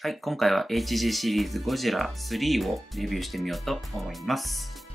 はい、今回は HG シリーズゴジラ3をレビューしてみようと思います。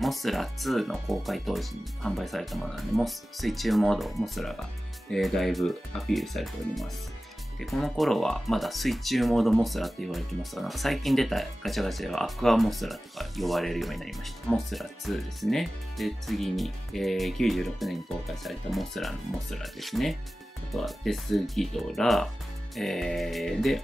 モスラ2の公開当時に販売されたものなんで、モス水中モードモスラが、えー、だいぶアピールされております。でこの頃はまだ水中モードモスラと言われてますが、なんか最近出たガチャガチャではアクアモスラとか呼ばれるようになりました。モスラ2ですね。で、次に、えー、96年に公開されたモスラのモスラですね。あとはデスギドラ、えー、で、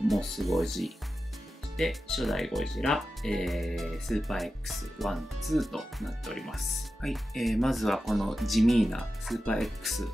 モスゴジ。で、初代ゴジラ、えー、スーパー X1、2となっております。はい、えー、まずはこの地味なスーパー X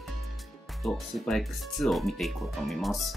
とスーパー X2 を見ていこうと思います。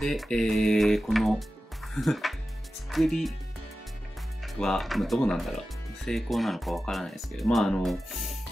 で、えー、この 作りは、まあどうなんだろう。成功なのかわからないですけど、まああの、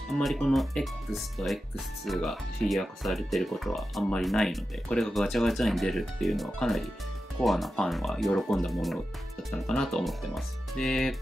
あんまりこの X と X2 がフィギュア化されてることはあんまりないので、これがガチャガチャに出るっていうのはかなりコアなファンは喜んだものだったのかなと思ってます。で、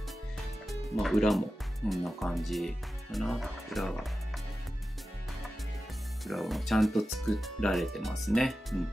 まあ裏もこんな感じかな。裏は、裏はちゃんと作られてますね。うん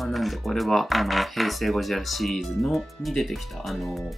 まあ、なんでこれはあの平成ゴジラシリーズのに出てきたあの、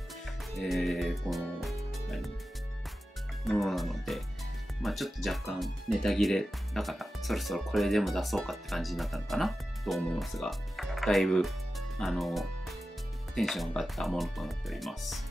えー、この何ものなので、まあ、ちょっと若干ネタ切れだからそろそろこれでも出そうかって感じになったのかな？と思いますがだいぶあのテンション上がったものとなっております。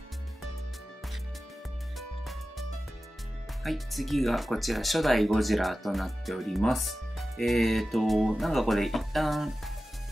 はい次がこちら初代ゴジラとなっております。えっ、ー、となんかこれ一旦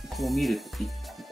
こう見ると、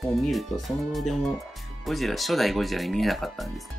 こう見ると、そのでも、ゴジラ、初代ゴジラに見えなかったんです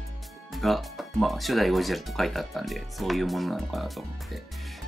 が、まあ、初代ゴジラと書いてあったんで、そういうものなのかなと思って、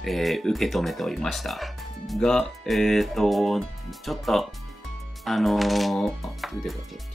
えー、受け止めておりました。が、えっ、ー、と、ちょっと、あのー、あ、腕がちょっと。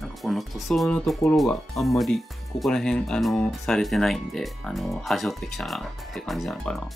なんかこの塗装のところがあんまり、ここら辺、あのー、されてないんで、あのー、はしょってきたなって感じなのかな。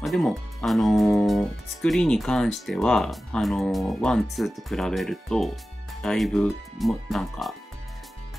まあ、でも、あのー、作りに関しては、あのー、ワン、ツーと比べると、だいぶ、も、なんか、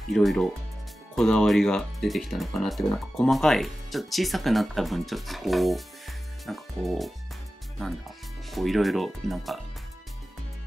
いろいろこだわりが出てきたのかなっていう、なんか細かい、ちょっと小さくなった分、ちょっとこう、なんかこう、なんだ、こういろいろ、なんか、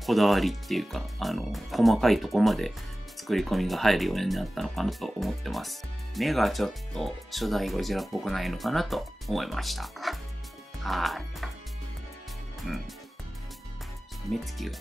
こだわりっていうか、あの、細かいとこまで作り込みが入るようになったのかなと思ってます。目がちょっと初代ゴジラっぽくないのかなと思いました。はい。うん。目つきが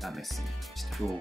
ダメっすね。ちょっと。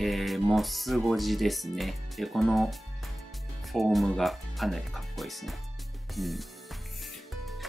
えー、モスゴジですね。で、このフォームがかなりかっこいいですね。うん。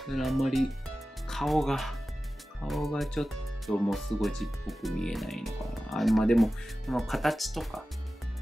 それあんまり顔が、顔がちょっとモスゴジっぽく見えないのかな。あまあでも、この形とか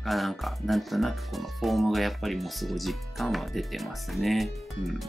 がなんか、なんとなくこのフォームがやっぱりモスゴジ感は出てますね。うん。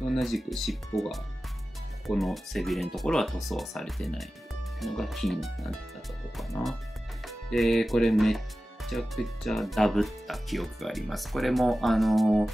同じく尻尾がここの背びれのところは塗装されてないのが気になったとこかな。で、これめっちゃくちゃダブった記憶があります。これも、あの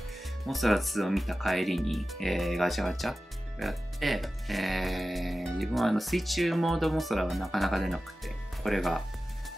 モスラ2を見た帰りに、えー、ガチャガチャやって、えー、自分はあの水中モードモスラはなかなか出なくて、これが、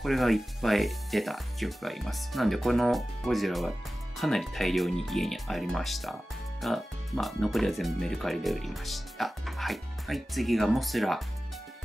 これがいっぱい出た記憶があります。なんで、このゴジラはかなり大量に家にありました。が、まあ、残りは全部メルカリで売りました。はい。はい、次がモスラ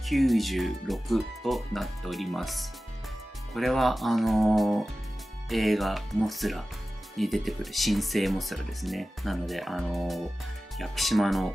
96となっております。これは、あのー、映画モスラに出てくる新生モスラですね。なので、あのー、屋久島の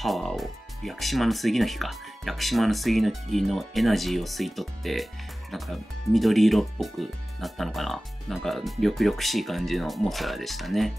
パワーを、屋久島の杉の日か。屋久島の杉の日のエナジーを吸い取って、なんか緑色っぽくなったのかな。なんか緑々しい感じのモスラでしたね。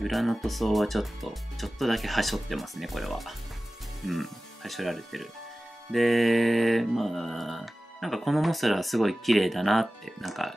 裏の塗装はちょっと、ちょっとだけはしょってますね、これは。うん、はしょられてる。で、まあ、なんかこのモスラはすごい綺麗だなって、なんか、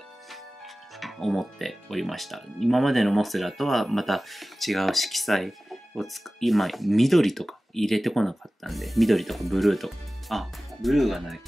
思っておりました。今までのモスラとはまた違う色彩をつく、今、緑とか入れてこなかったんで、緑とかブルーとか、あ、ブルーがない。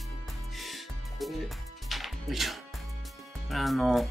これ、よいしょ。これあの、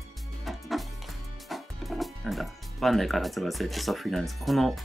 なんだ、バンダイから発売されたソフトなんですこの、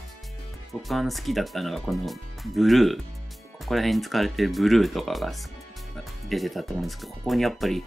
僕あの好きだったのがこのブルー、ここら辺に使われてるブルーとかが出てたと思うんですけど、ここにやっぱり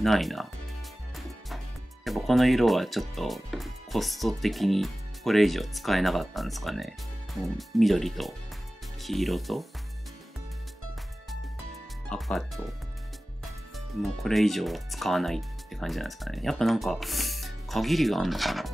ないな。やっぱこの色はちょっとコスト的にこれ以上使えなかったんですかね。もう緑と黄色と赤ともうこれ以上使わないって感じなんですかねやっぱなんか限りがあんのかな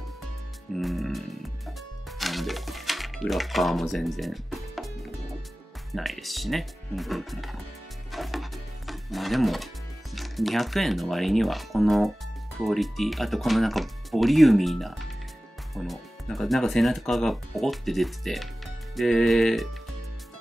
うーん。なんで裏側も全然ないですしね。うんうんうんまあでも200円の割にはこのクオリティあとこのなんかボリューミーなこのなんかなんか背中がポコって出ててで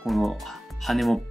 この羽も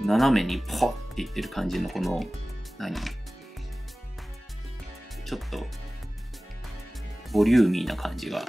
斜めにポッっていってる感じのこの何？ちょっとボリューミーな感じが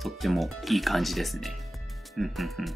とってもいい感じですね。うんうんうん。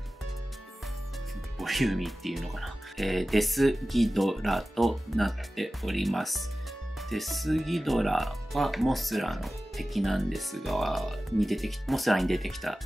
ボリューミーっていうのかな。えーデスギドラとなっております。デスギドラはモスラの敵なんですが、に出てきモスラに出てきた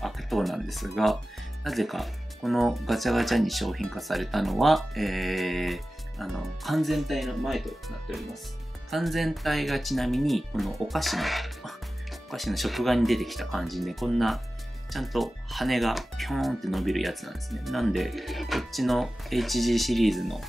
悪党なんですが、なぜかこのガチャガチャに商品化されたのは、えーあの完全体の前となっております。完全体がちなみにこのお菓子の お菓子の食玩に出てきた感じでこんなちゃんと羽がピョーンって伸びるやつなんですね。なんでこっちの HG シリーズの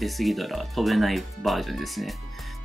デスギドラは飛べないバージョンですね。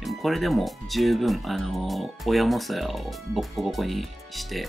でもこれでも十分、あの親モスラをボッコボコにして、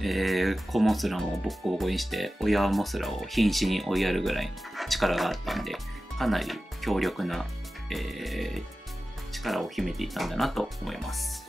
えー、子モスラもボッコボコにして、親モスラを瀕死に追いやるぐらいの力があったんで、かなり強力な、えー力を秘めていたんだなと思います。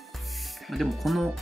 でもこの、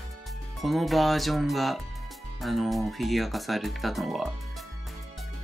このバージョンが、あのフィギュア化されたのは、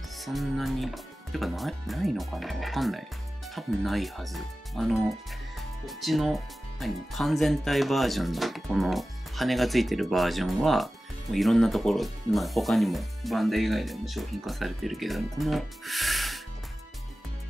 そんなに、てかない、ないのかな？わかんない。多分ないはず。あの、こっちの、何、完全体バージョンの、この羽がついてるバージョンは、もういろんなところ、まあ他にも、バンダイ以外でも商品化されてるけれども、この、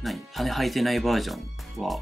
何、羽生えてないバージョンは、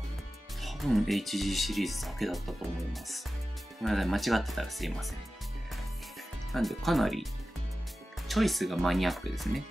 多分 HG シリーズだけだったと思います。ごめんなさい、間違ってたらすいません。なんで、かなり、チョイスがマニアックですね。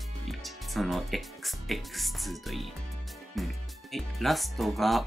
その X、X2 といい。うん。ラストが、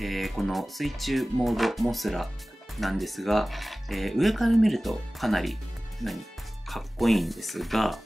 えーこの水中モードモスラなんですが、えー上から見るとかなり、何かっこいいんですが、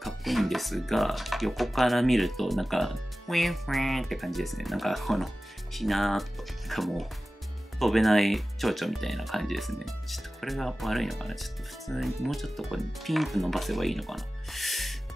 かっこいいんですが、横から見ると、なんか、ウィンフィンって感じですね。なんか、この、ひなーっと、かもう、飛べない蝶々みたいな感じですね。ちょっとこれが悪いのかなちょっと普通に、もうちょっとこれピンと伸ばせばいいのかな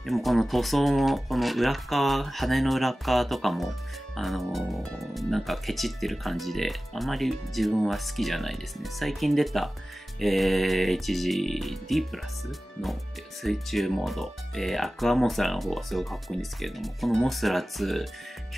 でもこの塗装も、この裏側、羽の裏側とかも、あのーなんかケチってる感じで、あまり自分は好きじゃないですね。最近出た、えー HGD プラスの水中モード、えーアクアモスラの方はすごいかっこいいんですけれども、このモスラ2、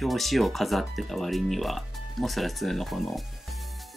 表紙を飾ってた割には、モスラ2のこの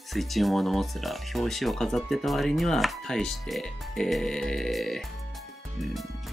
水中モードモスラ、表紙を飾ってた割には、大して、えー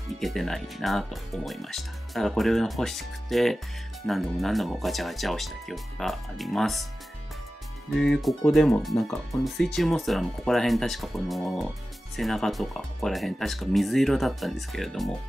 うん、いけてないなと思いました。ただこれが欲しくて、何度も何度もガチャガチャをした記憶があります。で、ここでも、なんか、この水中モストラもここら辺確かこの背中とかここら辺確か水色だったんですけれども、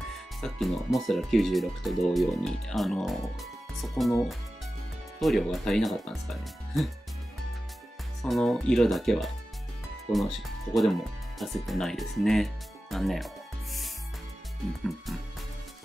さっきのモストラ96と同様に、あの、そこの塗料が足りなかったんですかね。その色だけは、この、ここでも出せてないですね。残念。うんうん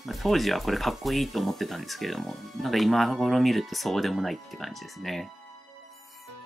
ま、当時はこれかっこいいと思ってたんですけれども、なんか今頃見るとそうでもないって感じですね。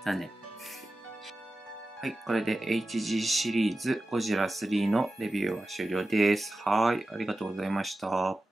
残念。はい、これで HG シリーズゴジラ3のレビューは終了です。はい、ありがとうございました。